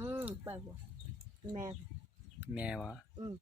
อืมไปหัวแม่แม่วะอืม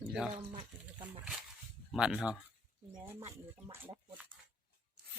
นี่แล้เนาะวมัดอยู่กับมัดมันเฮาแม่มัดอยู่กับมัดแล้วกด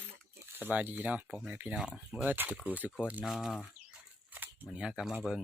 มัดเก็บสบายดีเนาะพ่อแม่พี่น้องเบิดทุกคู่ทุกคนเนาะวันนี้ก็มาเบิ่ง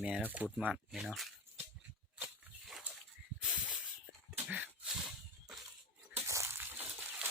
แม่แล้วขุดมันนี่เนาะ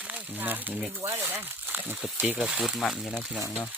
ได้สามสี่หัวเลยนะมันกระติกแล้วขุดมันนี่เนาะพี่น้องเนาะ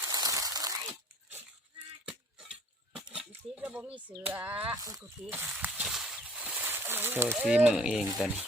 สีก็ บ่มีเสือมันกูสีโชว์สีมือเองตัวนี้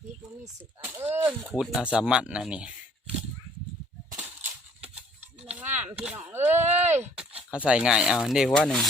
สีก็มีเสือเออขุดเอาสามันนะนี่มันงามพี่น้องเอ้ยเขาใส่ง่ายเอาเด้หัวหนึ่ง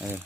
เออ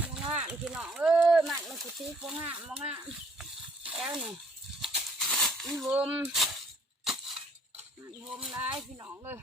มันงามพี่น้องเอ้ยมันมันกูสีบ่งามบ่งามแล้วนี่มันหมมันหมหลายพี่น้องเอ้ย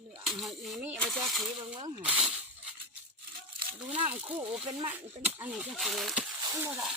เหลืองหอยมีเอาไปแจกสีบิ่งเบิ่งดูน้ำคู่เป็นมันเป็นอันนี้จะสวยอันนี้ละ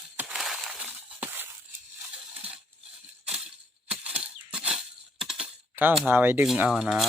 ก้าวพาไว้ดึงเอานะ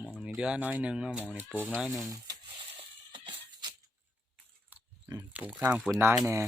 หมองนี่เดือน้อยหนึงเนาะหมองนี่ปลูกน้อยหนึงปลูกข้างฝุ่นได้แน่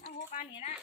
เอาหัวปลานี่นะ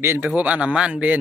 เบนไปพบอันน้ำมันเบน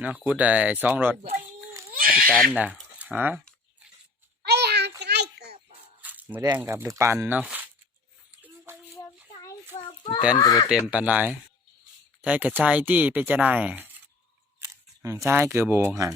เนาะขุดได้สองรถแตนน่ะฮะมือแดงกับไปปั่นเนาะแตนก็ไปเต็มปันลายใช่กระชายที่ไปจะได้อืมใช่คือโบหัน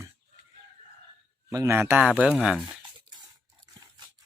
เบิ่งหน้าตาเบิ่งหัน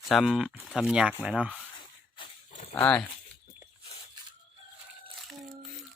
ซ้ำซ้ำยักเลยเนาะไป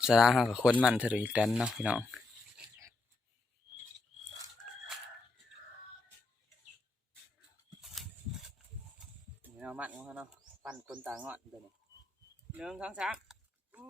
สาระหากับคนมันเถอะอีแตนเนาะพี่น้องนี่เนาะมันของเขาเนาะปั้นคนตาเงาะตัวนี้หนึ่งสองสามอู้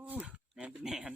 แหนมเป็นแหนม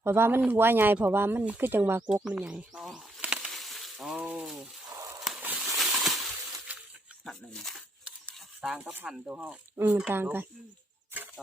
เพราะว่ามันหัวใหญ่เพราะว่ามันคือจังหวะกกมันใหญ่โอ้โอ้พันหนึ่งต่างกับพันตัวห้องอืมต่างกัน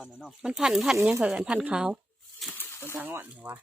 ตอนนั้นเนาะมันพันพันเนี่ยเขินพันขาวคนทางอ่อนเหรอวะ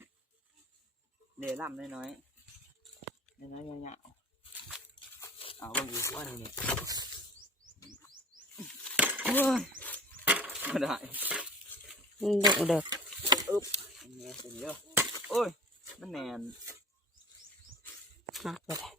เดี๋ยวล่ำน้อยๆน้อยๆยาวๆเอาบางทีว่าหนึ่งเนี่ยโอ้ยไม่ได้มันเด็กเด็กมันแนนเป็นเยอะโอ้ยมันแนนหักไปเลย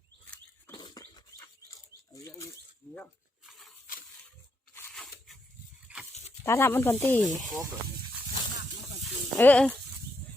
เอาเยอะๆเยอะ ตาทำมันก่อนตีโคบแบบนี้เออเออ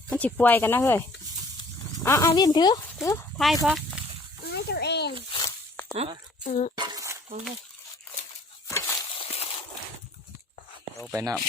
มันจิป่วยกันนะเฮ้ยเอาเอาลิ้นถือถือทายพอให้ตัวเองอืมเอาเลยเอาไปน้ำ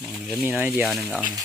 มันก็มีน้อยเดียวหนึ่งเอาเนี่ย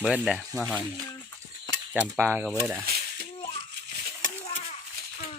เบิร์ดแหละมาหอนจำปลากับเบิร์ดอะ ป้า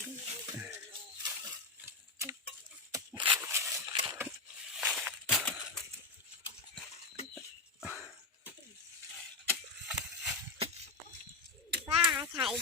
ใช้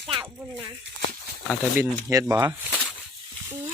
เจ้าบุญนะเอาทะบินเฮ็ดบ่อืม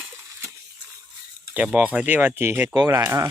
จะบอกใครที่ว่าจีเฮ็ดโก๊กได้อะ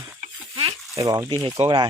ฮะไปบอกที่เฮ็ดโก๊กได้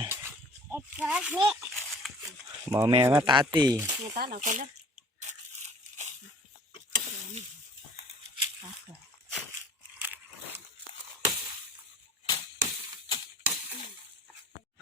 เอ็ดเกิดนี่บอกแม่ว่าตาตีเนี่ยตาเราคนละ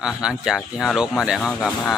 อะหลังจากที่ห้าลกมาเดี๋ยวห้ากับมา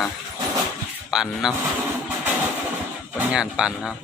ปั่นเนาะผลงานปั่นเนาะ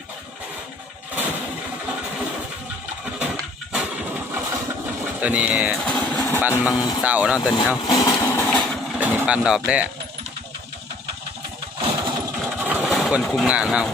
ตัวนี้ปั่นมังเต่าเนาะตัวนี้เนาะตัวนี้ปั่นดอกแรกคนคุมงานเนาะ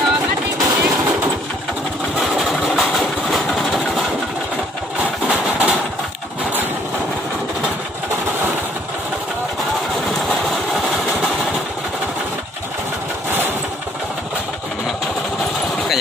จอมันได้ไหม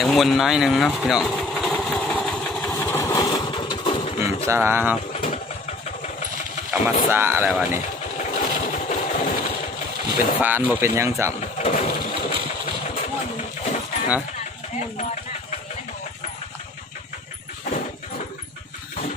ยังมุนน้อยหนึ่งเนาะ พี่น้องอืมสาระครับกามาซาอะไรวะนี่มันเป็นฟานบ่เป็นยังจำฮะ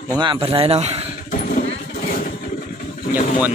บ่งามปานใดเนาะยังมวน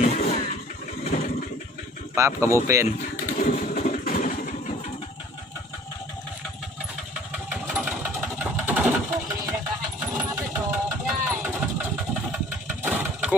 ปั๊บกับบ่เป็น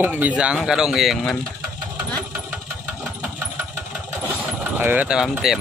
กุ้งมีสังกระดงเองมัน เออ แต่ว่ามันเต็ม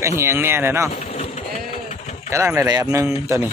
ก็เหียงแน่เลยเนาะเออกระดังได้แดดหนึ่งตัวนี้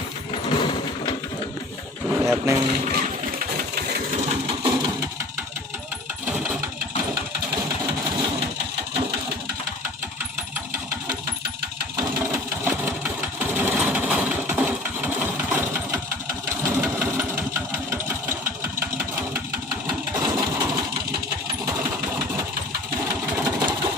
แดดหนึ่ง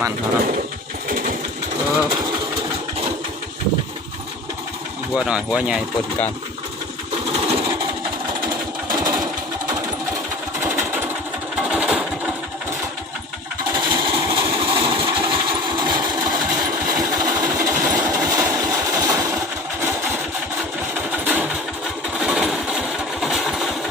มันเขาเนาะเออหัวหน่อยหัวใหญ่ปนกัน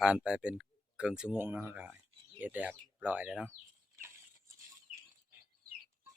ผ่านไปเป็นเกิงชั่วโมงเนาะก็เฮ็ดแดบลอยแล้วเนาะ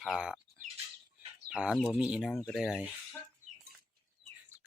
ผ่าผ่านบ่มีน้องก็ได้ไร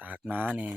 ตากน้าแน่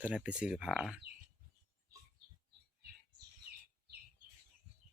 ก็ได้ไปซื้อผ้า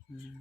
อืม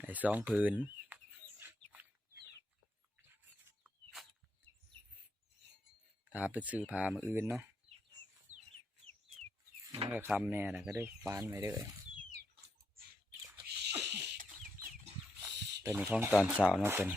ได้สองผืนาไปซื้อพามาอื่นเนาะมันก็คำแน่นะก็ได้ฟานไปเด้อตัวนี้ของตอนเสาร์เนาะเป็น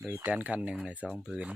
โดยแตนคันหนึ่งเลยสองผืน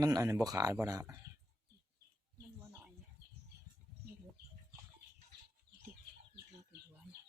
นั่นอันนี้บขาดบ่ละมันหัวหน่อยนี่ดูนี่ดูเป็นหัวเนี่ย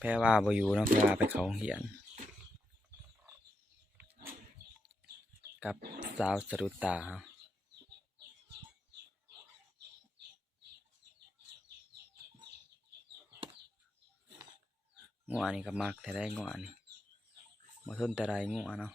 แพ้ว่าบ่อยู่เนาะแพ้ว่าไปเขาเหียน กับสาวสรุตางัวนี่ก็มักแต่ได้งัวนี่บ่ทนแต่ไรงัวเนาะ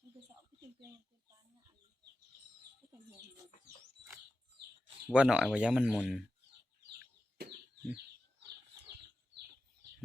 มันจะสอบที่เป็นเป็นปานเนี่ยอันนี้ที่เป็นหัวหน่อย ว่าหน่อยว่ายะมันมุน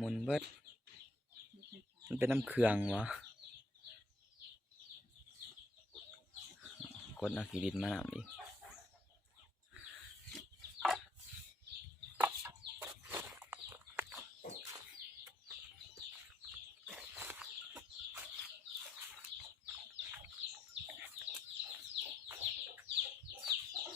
มุนเบิดมันเป็นน้ำเครืองวะกดเอาขีดินมาหนำอีก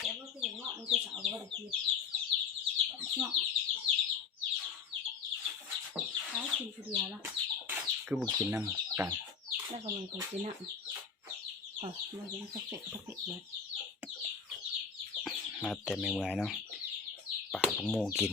แต่ว่าเป็นเงาะมันจะสาวว่าเด็ก เงาะขายกินคนเดียวละคือบุกินน้ำกัน แล้วก็มันไปกินอะอ๋อมันยังสะเปะสะเปะเลยมาแต่ไม่เมื่อยเนาะปากก็โมงกิน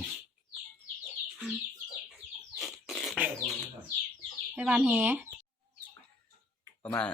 ไปบ้านแฮประมาณ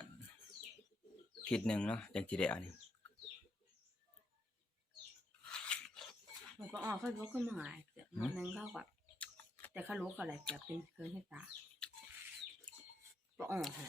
ทิศหนึ่งเนาะจังจีได้อันนี้ มันก็ออกค่อยก็ขึ้นมาหายเดี๋ยวมันนึงเข้าก่อนแต่เขารู้เขาอะไรจะเป็นเกินให้ตาก็อ่อนค่ะ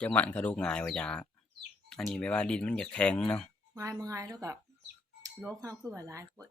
จังหมันเขาดูง่ายว่าอยากอันนี้ไม่ว่าดินมันอยากแข็งเนาะง่ายมาง่ายแล้วก็โลกเขาคือว่าหลายคน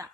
ตา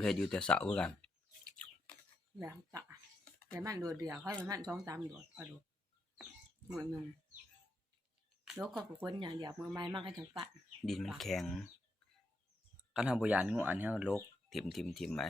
เคยอยู่แต่เสาคือกันแล้วตาแต่มันโดดเดียวเขาเป็นมันสองสามโดดกระโดดหน่วยหนึ่ง โลกก็กับคนอย่างเดียวมือไม้มากให้จังปันดินมันแข็งกันทำบยานงูอันนี้เราลกถิ่มถิ่มถิ่มไป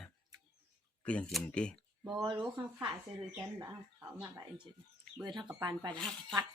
คืออย่างสิ่งที่บอโลกข้างผ่าเซรุจันแบบเขามาแบบจริงเบื่อเท่ากับปันไปแล้วเท่ากับฟัด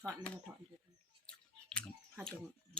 ถอนนั่นก็ถอนอยู่ถ้าจะ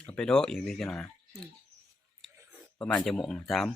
เราไปโดะอีกทีจะหน่อยอืมประมาณจะโมงสาม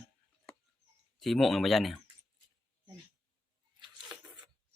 สี่โมงเลยมาจันเนี่ย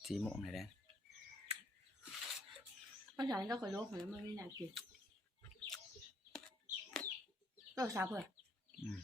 สี่โมงเลยได้ เพราะฉะนั้นเราก็โลกของมันไม่น่ากินก็ซาเพื่ออืม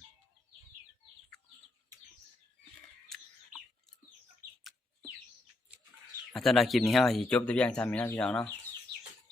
อาจารย์ได้คลิปนี้เราสิจบแต่เพียงจำมีนะพี่น้องเนาะ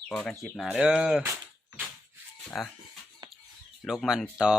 พอกันคลิปหนาเด้ออะลูกมันต่อ